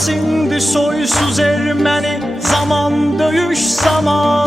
Sesindi soysuz Ermeni. Zaman dövüş zaman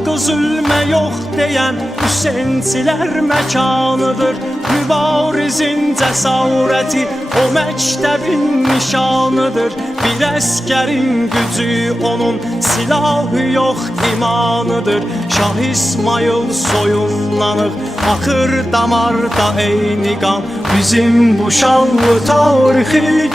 Halkı zulme yok diyen Hüseynsiler mekanıdır. Mübarizin cesaureti o mektebin nişanıdır. Bir eskerin gücü onun silahı yok imanıdır. Şah İsmail soyunlanır akır damarda eyni kan Bizim bu şanlı tarihi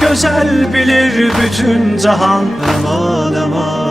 güzel bilir bütün cahan Aman aman.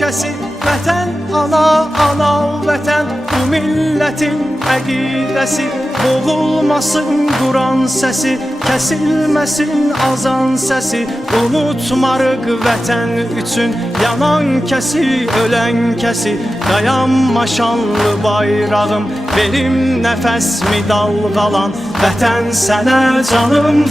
Ölkəsi Vətən ana ana vətən. Bu millətin əqidəsi Boğulmasın Quran səsi kəsilməsin azan səsi. Unutmarıq vətən üçün yanan kəsi ölən kəsi. Dayanma şanlı bayrağım benim nəfəsmi dalğalan. Vətən sənə canım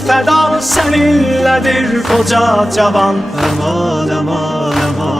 fəda səninlədir qoca cavan. Aman aman aman